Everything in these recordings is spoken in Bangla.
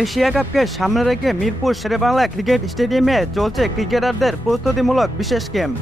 এশিয়া কাপকে সামনে রেখে মিরপুর শেরেবাংলা ক্রিকেট স্টেডিয়ামে চলছে ক্রিকেটারদের প্রস্তুতিমূলক বিশেষ ক্যাম্প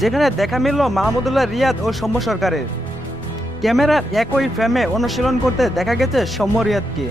যেখানে দেখা মিলল মাহমুদুল্লাহ রিয়াদ ও সৌম্য সরকারের। ক্যামেরার একই ফ্রেমে অনুশীলন করতে দেখা গেছে সৌম্য রিয়াদকে।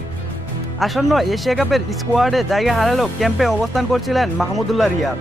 আসন্ন এশিয়া কাপের স্কোয়াডে জায়গা হারালেও ক্যাম্পে অবস্থান করছিলেন মাহমুদুল্লাহ রিয়াদ।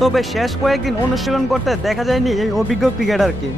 তবে শেষ কয়েকদিন অনুশীলন করতে দেখা যায়নি এই অভিজ্ঞ ক্রিকেটারকে।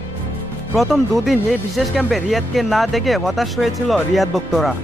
প্রথম দুদিন এই বিশেষ ক্যাম্পে রিয়াদকে না দেখে হতাশ হয়েছিল রিয়াদ ভক্তরা।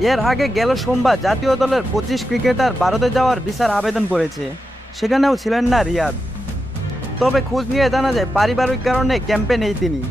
এর আগে গেল সোমবার জাতীয় দলের পঁচিশ ক্রিকেটার ভারতে যাওয়ার বিচার আবেদন করেছে। সেখানেও ছিলেন না রিয়াদ। তবে খোঁজ নিয়ে জানা যায়, পারিবারিক কারণে ক্যাম্পে নেই তিনি।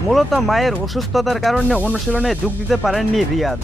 মূলত মায়ের অসুস্থতার কারণে অনুশীলনে যোগ দিতে পারেননি রিয়াদ।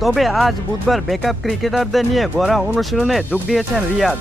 তবে আজ বুধবার ব্যাকআপ ক্রিকেটারদের নিয়ে গড়া অনুশীলনে যোগ দিয়েছেন রিয়াদ।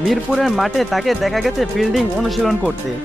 মিরপুরের মাঠে তাকে দেখা গেছে ফিল্ডিং অনুশীলন করতে।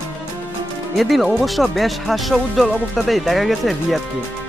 এদিন অবশ্য বেশ হাস্য উজ্জ্বল অবস্থাতেই দেখা গেছে রিয়াদকে।